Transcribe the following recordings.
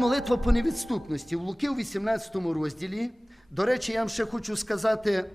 Молитва по невідступності в Луки у 18 розділі. До речі, я вам ще хочу сказати,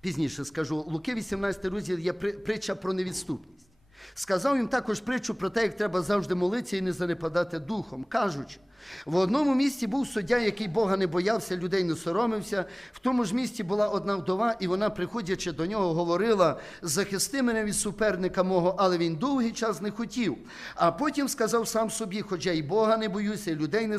пізніше скажу, Луки 18 розділ є притча про невідступність. Сказав їм також притчу про те, як треба завжди молитися і не занепадати духом, кажучи, в одному місті був суддя, який Бога не боявся, людей не соромився. В тому ж місті була одна вдова, і вона, приходячи до нього, говорила: захисти мене від суперника мого, але він довгий час не хотів. А потім сказав сам собі, хоча і Бога не боюся, і людей не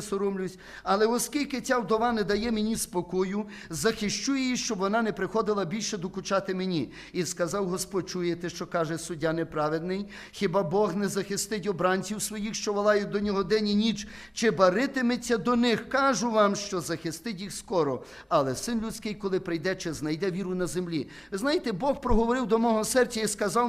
соромлюсь, але оскільки ця вдова не дає мені спокою, захищу її, щоб вона не приходила більше докучати мені. І сказав Господь, чуєте, що каже суддя неправедний? Хіба Бог не захистить обранців своїх, що волають до нього день і ніч, чи баритиметься до них? Кажу вам, що захистить їх скоро. Але син людський, коли прийде, чи знайде віру на землі. Ви знаєте, Бог проговорив до мого серця і сказав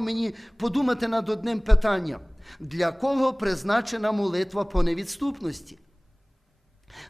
мені подумати над одним питанням: для кого призначена молитва по невідступності?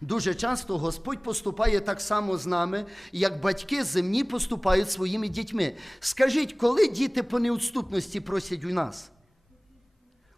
Дуже часто Господь поступає так само з нами, як батьки земні поступають своїми дітьми. Скажіть, коли діти по неуступності просять у нас?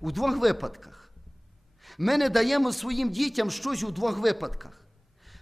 У двох випадках. Ми не даємо своїм дітям щось у двох випадках.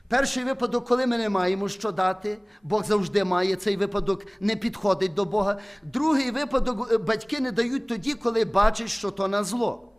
Перший випадок, коли ми не маємо що дати, Бог завжди має, цей випадок не підходить до Бога. Другий випадок е, батьки не дають тоді, коли бачать, що то на зло.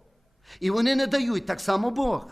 І вони не дають, так само Бог.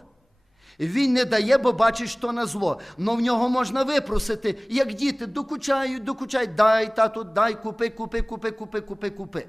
Він не дає, бо бачить, що на зло. Но в нього можна випросити, як діти докучають, докучають, дай, тату, дай, купи, купи, купи, купи, купи, купи.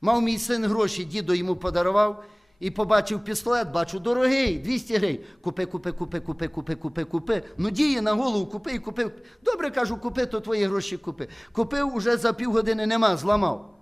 Мав мій син гроші, дідо йому подарував і побачив пістолет, бачу, дорогий, 200 гривень. Купи, купи, купи, купи, купи, купи, купи. Ну діє на голову, купи і купи. Добре кажу, купи, то твої гроші купи. Купив, уже за півгодини нема, зламав.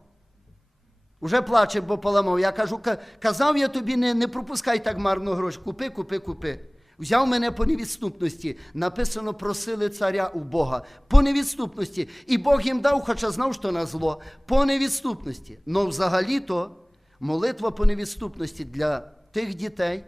Уже плаче, бо поламав. Я кажу, казав я тобі, не, не пропускай так марно гроші. Купи, купи, купи. Взяв мене по невідступності. Написано, просили царя у Бога. По невідступності. І Бог їм дав, хоча знав, що на зло. По невідступності. Но взагалі-то молитва по невідступності для тих дітей,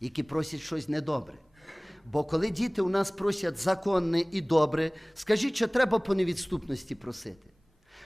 які просять щось недобре. Бо коли діти у нас просять законне і добре, скажіть, що треба по невідступності просити.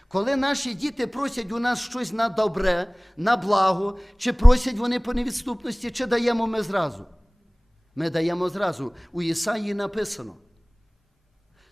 Коли наші діти просять у нас щось на добре, на благо, чи просять вони по невідступності, чи даємо ми зразу? Ми даємо зразу. У Ісаї написано.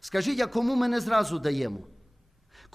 Скажіть, а кому ми не зразу даємо?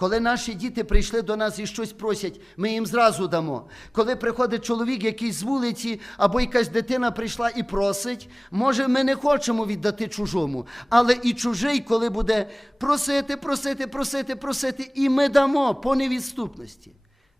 Коли наші діти прийшли до нас і щось просять, ми їм зразу дамо. Коли приходить чоловік якийсь з вулиці, або якась дитина прийшла і просить, може, ми не хочемо віддати чужому, але і чужий, коли буде просити, просити, просити, просити, і ми дамо по невідступності.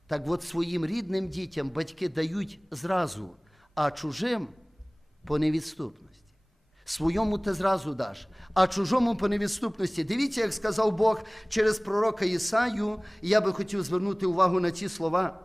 Так от своїм рідним дітям батьки дають зразу, а чужим по невідступності. Своєму ти зразу даш, а чужому по невідступності. Дивіться, як сказав Бог через пророка Ісаю, і я би хотів звернути увагу на ці слова.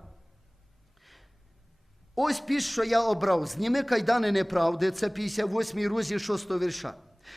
Ось піш, що я обрав, зніми кайдани неправди, це 58 розі 6 вірша.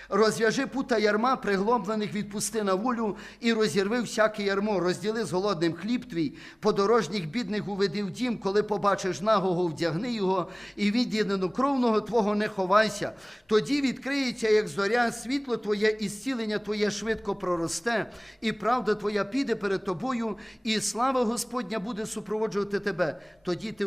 Розв'яжи пута ярма, пригломлених відпусти на волю, і розірви всяке ярмо, розділи з голодним хліб твій, подорожніх бідних уведи в дім, коли побачиш нагого, вдягни його, і від єдинокровного твого не ховайся. Тоді відкриється, як зоря, світло твоє, і зцілення твоє швидко проросте, і правда твоя піде перед тобою, і слава Господня буде супроводжувати тебе. Тоді ти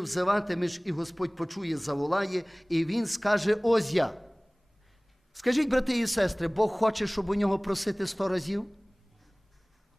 взиватимеш, і Господь почує, заволає, і він скаже: Ось я. Скажіть, брати і сестри, Бог хоче, щоб у нього просити сто разів?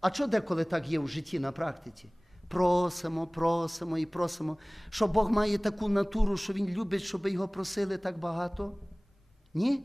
А що деколи так є в житті на практиці? Просимо, просимо і просимо. Що Бог має таку натуру, що Він любить, щоб його просили так багато? Ні.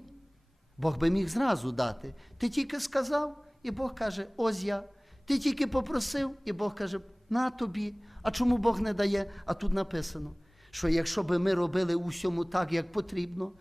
Бог би міг зразу дати. Ти тільки сказав, і Бог каже, ось я. Ти тільки попросив, і Бог каже, на тобі. А чому Бог не дає? А тут написано, що якщо би ми робили усьому так, як потрібно,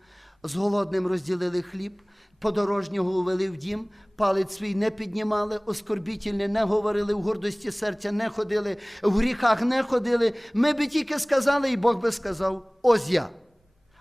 з голодним розділили хліб, подорожнього увели в дім, палець свій не піднімали, оскорбітельне не говорили, в гордості серця не ходили, в гріхах не ходили, ми би тільки сказали, і Бог би сказав, ось я.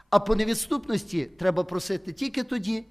А по невідступності треба просити тільки тоді,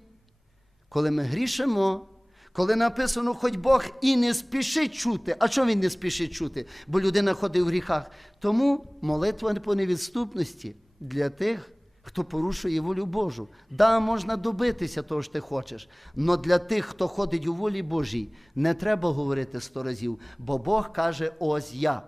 коли ми грішимо, коли написано, хоч Бог і не спішить чути. А що він не спішить чути? Бо людина ходить в гріхах. Тому молитва по невідступності для тих, хто порушує волю Божу. Да, можна добитися того, що ти хочеш. але для тих, хто ходить у волі Божій, не треба говорити сто разів, бо Бог каже: ось я.